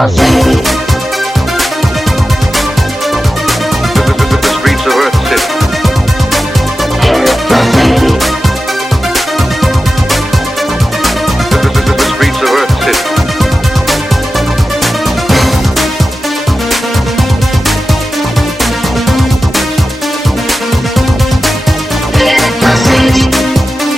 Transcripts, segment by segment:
It's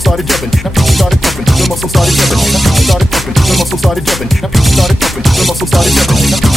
muscle started jumping. Now people started pumping. The muscle started jumping. Now people started pumping. The muscle started jumping. Now people started pumping. The muscle started jumping. Now people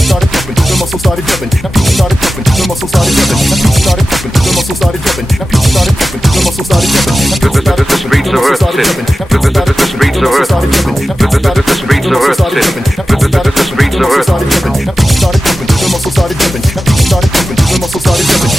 started pumping. The muscle started jumping. Now people started pumping. The muscle started jumping. Now people started pumping. The muscle started jumping. Now people started pumping. The muscle started jumping. The streets of Electro City. The streets of Electro City. The streets of Electro City. The streets of Electro City. The muscle started jumping. The people started pumping. The muscle started jumping. The muscle started jumping.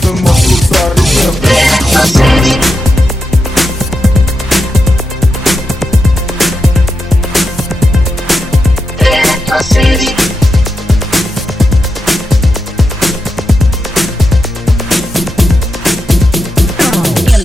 The muscle started jumping.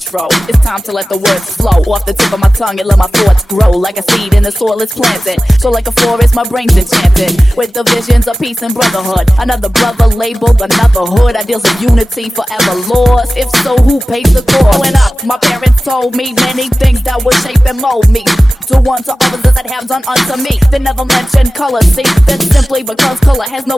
To let the words flow off the tip of my tongue and let my thoughts grow like a seed in the soil it's planted. So like a forest, my brain's enchanted with the visions of peace and brotherhood. Another brother labeled another hood. Ideals of unity forever lost. If so, who pays the cost? Growing up, my parents told me many things that would shape and mold me to one to others that have done unto me. They never mentioned color. See, that's simply because color has no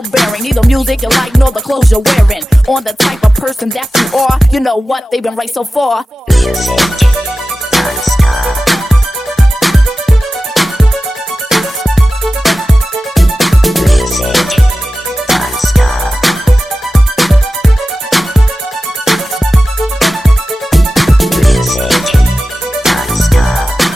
bearing. Neither music you like nor the clothes you're wearing. On the type of person that you are, you know what? They've been right so far. Music. to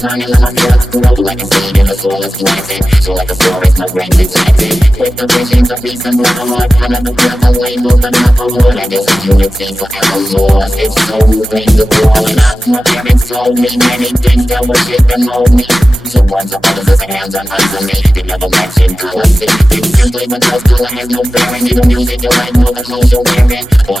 the tip of my and thoughts grow like a seed in the soil is planted. So like a forest, my brain detected. With the visions of peace and brotherhood, another brother labeled another wood. And there's a unity forever lost. It's so moving the calling up. My parents told me many things that would shape and mold me. So once upon a dozen hands on eyes me, they never mentioned color. See, it's simply because color has no bearing. Neither music you like nor the clothes you're wearing. Or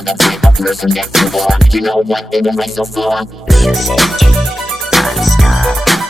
the type of person that you are. You know what? They've been right so far. Music. Non-stop.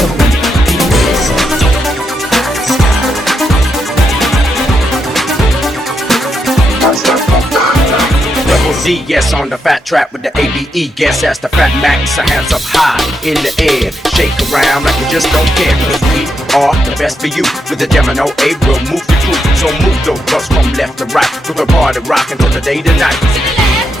Yes, on the fat trap with the ABE. Guess that's the fat max. So hands up high in the air. Shake around like you just don't care. Cause we are the best for you. With the Gemini A, we'll move the crew. So move those bus from left to right. With the party rockin' till the day to night. To the left,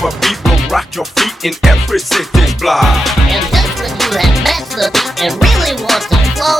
The super beat will rock your feet in every city block. And just when you have matched the and really want to flow.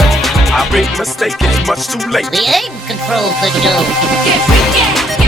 I make mistake, it's much too late. The aim controls the show. Get freaky, get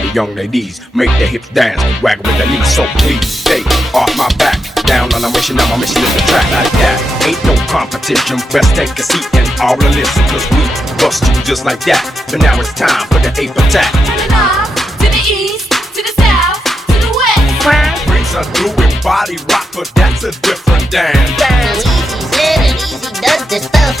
young ladies. Make their hips dance, wag with their knees. So please stay off my back. Down on a mission, now my mission is to track like that. Ain't no competition. Best take a seat and all the listen, cause we bust you just like that. But now it's time for the ape attack. To the north, to the east, to the south, to the west. Wow. Brings her doing body rock, but that's a different dance. Easy said and easy does dispels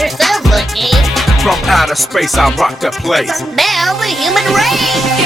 herself again. From outer space, I rock the place. Now the human race.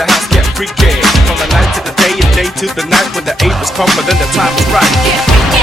the house get freaky. From the night to the day and day to the night when the eight was pumping and the time was right.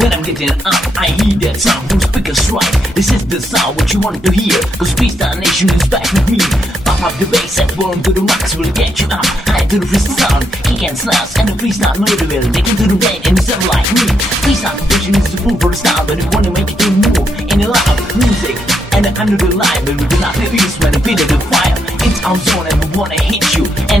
Getting up, I hear that sound from speakers right. This is the sound what you want to hear. Cause Freestyle Nation is back with me. Pop up the bass and burn to the max will get you up. High to the freestyle sound, kick and slash, and the freestyle melody will make it to the brain and sound like me. Freestyle competition is the food for the style, but if you wanna make it to move in a loud music. And under the line, but we cannot release when the of the fire. It's our zone and we wanna hit you. And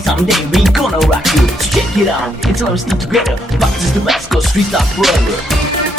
someday we gonna rock you. So check it out, it's all still together. But is the best, cause freestyle forever.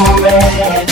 forever.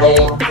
We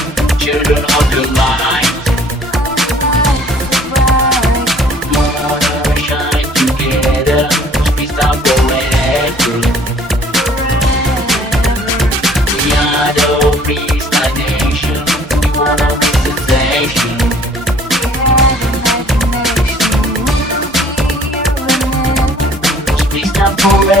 forever.